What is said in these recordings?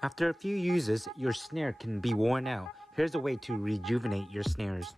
After a few uses, your snare can be worn out. Here's a way to rejuvenate your snares.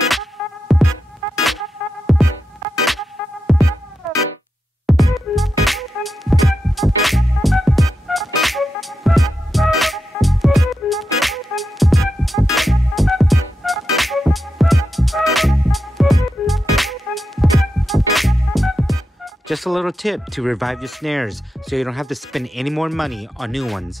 Just a little tip to revive your snares so you don't have to spend any more money on new ones.